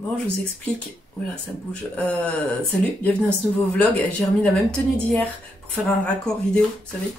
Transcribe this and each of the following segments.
Bon, je vous explique. Oula, ça bouge. Euh, salut, bienvenue dans ce nouveau vlog. J'ai remis la même tenue d'hier pour faire un raccord vidéo, vous savez.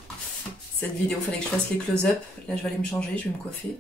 Cette vidéo, il fallait que je fasse les close-up. Là, je vais aller me changer, je vais me coiffer.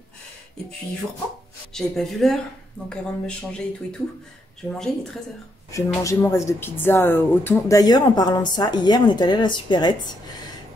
Et puis, je vous reprends. J'avais pas vu l'heure, donc avant de me changer et tout et tout, je vais manger, il est 13h. Je vais manger mon reste de pizza euh, au thon. D'ailleurs, en parlant de ça, hier, on est allé à la supérette.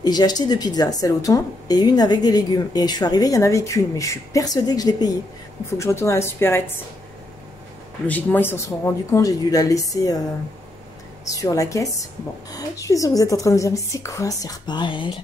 Et j'ai acheté deux pizzas, celle au thon et une avec des légumes. Et je suis arrivée, il y en avait qu'une, mais je suis persuadée que je l'ai payée. Il faut que je retourne à la supérette. Logiquement, ils s'en seront rendus compte, j'ai dû la laisser euh, sur la caisse. Bon, je suis sûre que vous êtes en train de me dire, mais c'est quoi ces repas, elle?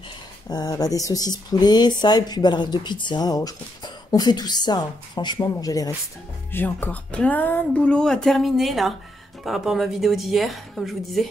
Euh, bah, Des saucisses poulet, ça, et puis bah, le reste de pizza. Oh, je. On fait tout ça, hein. franchement, manger les restes. J'ai encore plein de boulot à terminer, là, par rapport à ma vidéo d'hier, comme je vous disais.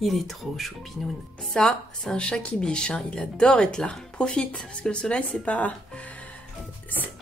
Il est trop choupinoun. Ça, c'est un chat qui biche, hein. il adore être là. Profite, parce que le soleil, c'est pas...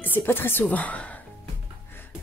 C'est pas très souvent.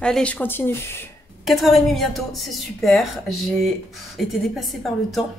Allez, je continue. 4h30 bientôt, c'est super. J'ai été dépassée par le temps.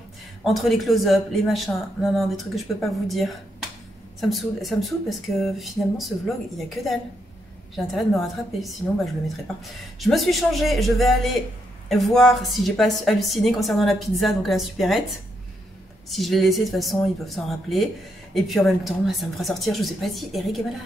Entre les close-up, les machins, non, non, des trucs que je peux pas vous dire. Ça me saoule, ça me saoule parce que finalement, ce vlog, il y a que dalle. J'ai intérêt de me rattraper, sinon bah, je le mettrai pas. Je me suis changée, je vais aller voir si j'ai pas halluciné concernant la pizza, donc la supérette. Si je l'ai laissée, de toute façon, ils peuvent s'en rappeler. Et puis en même temps, bah, ça me fera sortir, je vous ai pas dit, Eric est malade.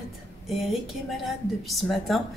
Eric est malade depuis ce matin.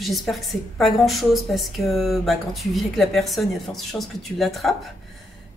J'espère que c'est pas grand chose parce que bah, quand tu vis avec la personne, il y a de fortes chances que tu l'attrapes.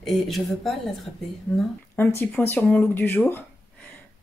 Et je veux pas l'attraper, non. Un petit point sur mon look du jour.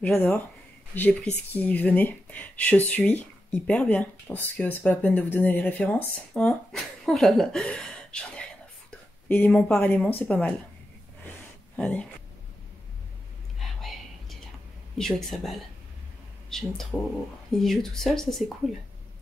J'adore. J'ai pris ce qui venait. Je suis hyper bien. Je pense que c'est pas la peine de vous donner les références. Hein oh là là, j'en ai rien à foutre. Élément par élément, c'est pas mal. Allez. Ah ouais, il est là. Il joue avec sa balle. J'aime trop. Il joue tout seul, ça c'est cool.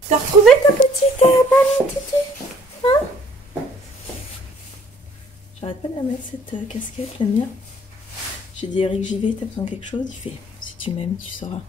T'as retrouvé ta petite euh, Titi Hein J'arrête pas de la mettre cette euh, casquette, j'aime bien. J'ai dit Eric, j'y vais, t'as besoin de quelque chose? Il fait, si tu m'aimes, tu sauras.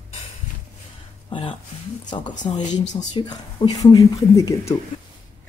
Voilà, c'est encore sans régime, sans sucre. Ou il faut que je lui prenne des gâteaux.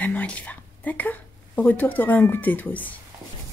Maman, elle y va, d'accord Au retour, t'auras un goûter, toi aussi.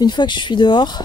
Une fois que je suis dehors,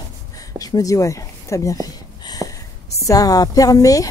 je me dis, ouais, t'as bien fait. Ça permet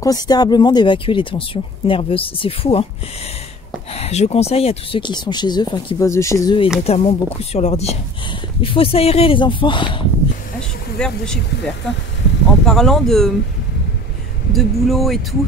considérablement d'évacuer les tensions nerveuses. C'est fou, hein Je conseille à tous ceux qui sont chez eux, enfin qui bossent de chez eux, et notamment beaucoup sur l'ordi. Il faut s'aérer, les enfants. Ah, je suis couverte de chez couverte. Hein. En parlant de, de boulot et tout,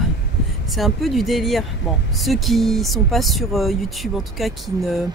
c'est un peu du délire. Bon, ceux qui sont pas sur euh, YouTube, en tout cas, qui ne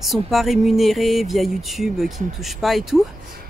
sont pas rémunérés via YouTube, qui ne touchent pas et tout,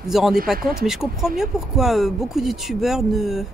vous en rendez pas compte, mais je comprends mieux pourquoi euh, beaucoup de youtubeurs ne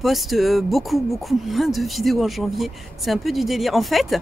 poste euh, beaucoup, beaucoup moins de vidéos en janvier. C'est un peu du délire. En fait,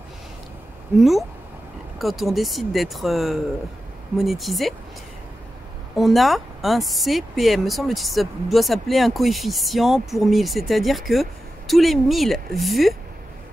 nous, quand on décide d'être euh, monétisé, on a un CPM. Me semble que ça doit s'appeler un coefficient pour 1000. C'est-à-dire que tous les 1000 vues,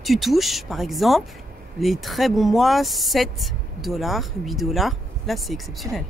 tu touches, par exemple, les très bons mois, 7 dollars, 8 dollars. Là, c'est exceptionnel.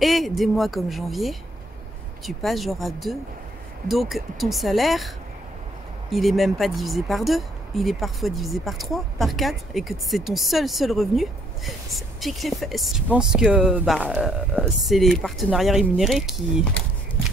Et des mois comme janvier, tu passes genre à 2. Donc, ton salaire, il est même pas divisé par deux, il est parfois divisé par trois, par quatre, et que c'est ton seul seul revenu, ça pique les fesses. Je pense que bah, c'est les partenariats rémunérés qui,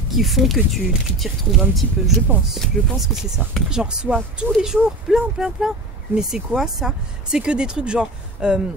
qui font que tu t'y retrouves un petit peu. Je pense, je pense que c'est ça. J'en reçois tous les jours, plein, plein, plein. Mais c'est quoi ça? C'est que des trucs genre... Euh,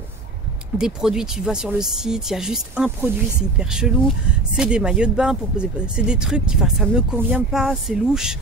des produits, tu vois sur le site, il y a juste un produit, c'est hyper chelou. C'est des maillots de bain pour poser. C'est des trucs enfin, ça me convient pas, c'est louche.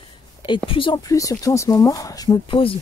Et de plus en plus, surtout en ce moment, je me pose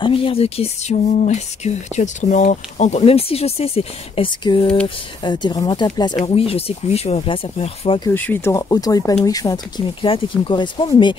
un milliard de questions. Est-ce que tu as te remets en, même si je sais, c'est est-ce que euh, tu es vraiment à ta place? Alors oui, je sais que oui, je suis à ma place. La première fois que je suis autant, épanouie, que je fais un truc qui m'éclate et qui me correspond. Mais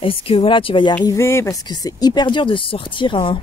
est-ce que voilà, tu vas y arriver? Parce que c'est hyper dur de sortir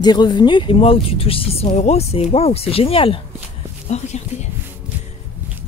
des revenus. Et moi, où tu touches 600 euros, c'est waouh, c'est génial. Oh regardez,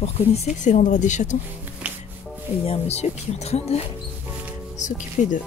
vous reconnaissez, c'est l'endroit des chatons? Et il y a un monsieur qui est en train de s'occuper de...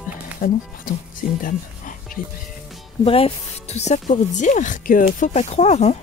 Ah non, pardon, c'est une dame. J'avais pas vu. Bref, tout ça pour dire que faut pas croire, hein.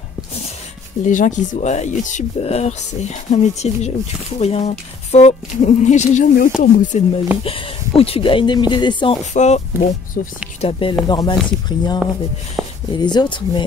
Les gens qui disent ouais, youtubeur, c'est un métier déjà où tu fous rien. Faux. J'ai jamais autant bossé de ma vie. Où tu gagnes des milliers des cents. Faux. Bon, sauf si tu t'appelles Norman, Cyprien et, les autres, mais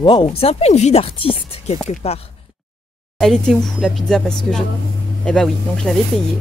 wow, c'est un peu une vie d'artiste quelque part. Elle était où la pizza Parce que je. Eh bah oui, donc je l'avais payée.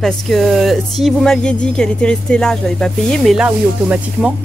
Parce que si vous m'aviez dit qu'elle était restée là, je ne l'avais pas payée, mais là, oui, automatiquement.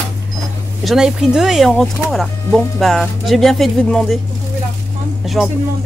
J'en avais pris deux et en rentrant, voilà. Bon, bah, j'ai bien fait de vous demander. Vous pouvez la reprendre. Je vais en- Non.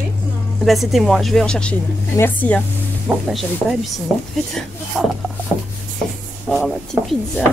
Bah, c'était moi, je vais en chercher une. Merci. Hein. Bon, bah, j'avais pas halluciné en fait. Oh, ma petite pizza.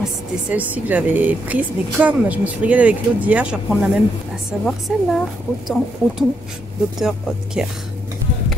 Ah, C'était celle-ci que j'avais prise, mais comme je me suis régalée avec l'autre d'hier, je vais reprendre la même. À savoir celle-là, autant, auton, docteur Hotker.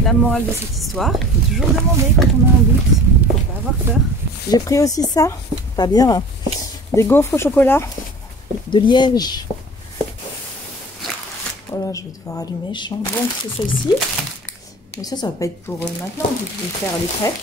La morale de cette histoire, toujours demander quand on a un doute, faut pas avoir peur. J'ai pris aussi ça, pas bien, des gaufres au chocolat de Liège. Voilà, je vais devoir allumer. Je sens bon que c'est celle-ci. Mais ça, ça va pas être pour euh, maintenant, je vais faire les crêpes.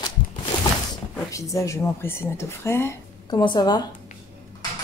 La pizza je vais m'empresser de mettre au frais. Comment ça va?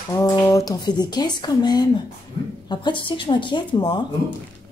Oh, t'en fais des caisses quand même. Après, tu sais que je m'inquiète, moi. Ah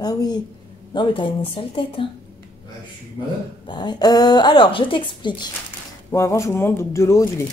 Ah oui. Non, mais t'as une sale tête, hein. Bah, Je suis malade. Bah. Euh, alors, je t'explique. Bon, avant, je vous montre donc de l'eau, du lait.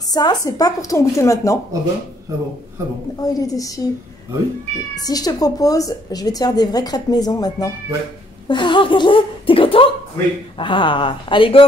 Ça, c'est pas pour ton goûter maintenant. Ah bah Ah bon Ah bon Oh, il est déçu. Ah oui? Si je te propose, je vais te faire des vraies crêpes maison maintenant. Ouais. Ah, regarde-le T'es content? Oui. Ah, allez go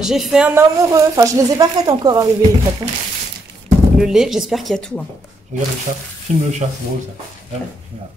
J'ai fait un homme heureux. Enfin, je les ai pas faites encore, hein, bébé, les crêpes, hein. Le lait, j'espère qu'il y a tout. hein. Regarde le chat. Filme le chat, c'est drôle ça. Regarde.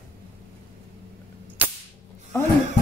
Oh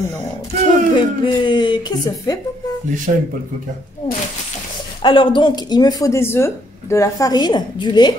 non, trop bébé Qu'est-ce que ça fait, papa? Les chats aiment pas le coca. Alors donc, il me faut des œufs, de la farine, du lait,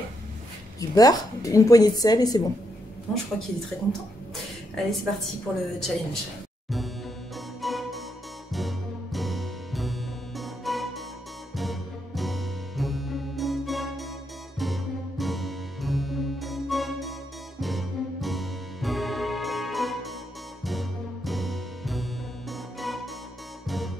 du beurre, une poignée de sel et c'est bon. Non, je crois qu'il est très content. Allez, c'est parti pour le challenge.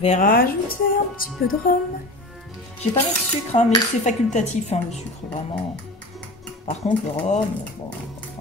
Vais rajouter un petit peu de rhum. J'ai pas mis de sucre, hein, mais c'est facultatif, hein, le sucre, vraiment. Par contre, le rhum.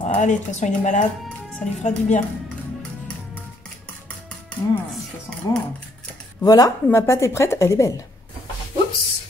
Allez, de toute façon, il est malade, ça lui fera du bien. Mmh, ça sent bon. Voilà, ma pâte est prête, elle est belle. Oups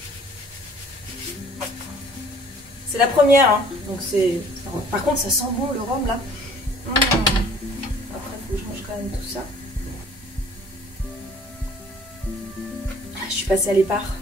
C'est la première, hein, donc c'est... Par contre, ça sent bon, le rhum, là. Mmh. Après, faut que je mange quand même tout ça. Je suis passée à l'épar.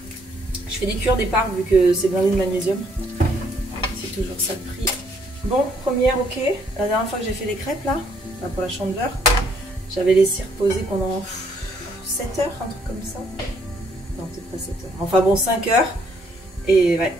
Je fais des cures d'épar vu que c'est blindé de magnésium. C'est toujours ça de prix. Bon, première, ok. La dernière fois que j'ai fait les crêpes là, là, pour la chandeleur, j'avais laissé reposer pendant 7 heures, un truc comme ça. Non, peut-être pas 7 heures. Enfin bon, 5 heures. Et ouais,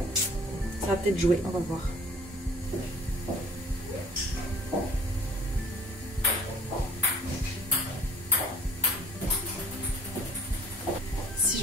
ça va peut-être jouer, on va voir.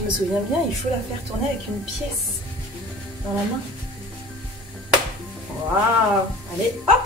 Me souviens bien, il faut la faire tourner avec une pièce dans la main. Waouh Allez, hop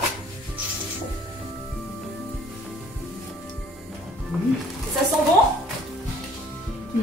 Ça sent bon?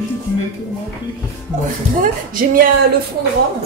J'ai mis euh, le fond de rhum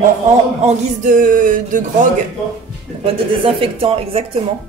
en, en- en guise de, de grog, de désinfectant, exactement.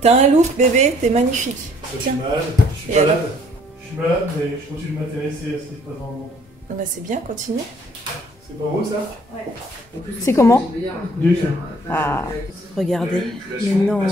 T'as un look, bébé, t'es magnifique. Je suis Tiens. malade. Je suis malade. Je suis malade, mais je continue de m'intéresser à ce qui se passe dans le monde. Ah bah, c'est bien, continue. C'est pas beau ça? C'est comment? Du tout. Ah, regardez. Mais non.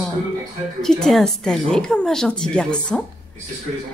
Tu t'es installé comme un gentil garçon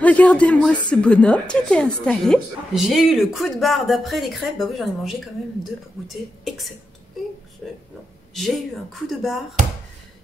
Regardez-moi ce bonhomme, tu t'es installé. J'ai eu le coup de barre d'après les crêpes. Bah oui, j'en ai mangé quand même deux pour goûter. Excellent. Excellent. J'ai eu un coup de barre.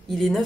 Il est 9h.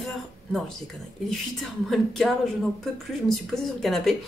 Non, je dis des conneries. Il est 8h moins le quart. Je n'en peux plus. Je me suis posée sur le canapé.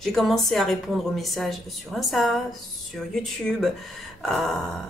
J'ai commencé à répondre aux messages sur Insta, sur YouTube, à,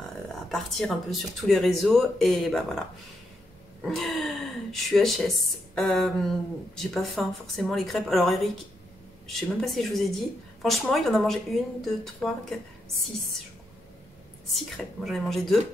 partir un peu sur tous les réseaux. Et bah voilà. Je suis HS. Euh, J'ai pas faim forcément les crêpes. Alors Eric, je sais même pas si je vous ai dit. Franchement, il en a mangé une, deux, trois, quatre, six. Six crêpes. Moi, j'en ai mangé deux.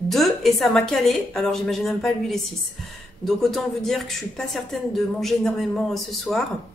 Deux, et ça m'a calé. Alors, j'imagine même pas lui les six. Donc, autant vous dire que je suis pas certaine de manger énormément euh, ce soir.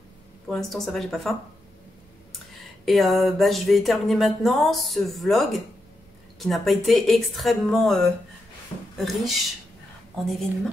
Pour l'instant, ça va, j'ai pas faim. Et euh, bah, je vais terminer maintenant ce vlog qui n'a pas été extrêmement euh, riche en événements.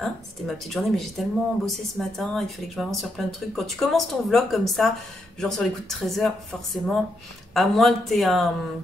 Hein, C'était ma petite journée, mais j'ai tellement bossé ce matin, il fallait que je m'avance sur plein de trucs. Quand tu commences ton vlog comme ça, genre sur les coups de 13 heures, forcément, à moins que tu aies un,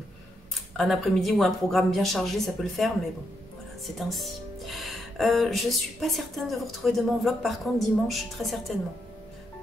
un après-midi ou un programme bien chargé, ça peut le faire, mais bon, voilà, c'est ainsi. Euh, je suis pas certaine de vous retrouver demain en vlog, par contre dimanche, très certainement.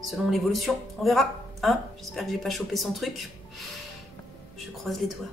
Selon l'évolution, on verra. Hein J'espère que j'ai pas chopé son truc. Je croise les doigts.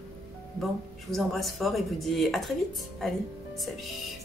Bon, je vous embrasse fort et vous dis à très vite. Allez, salut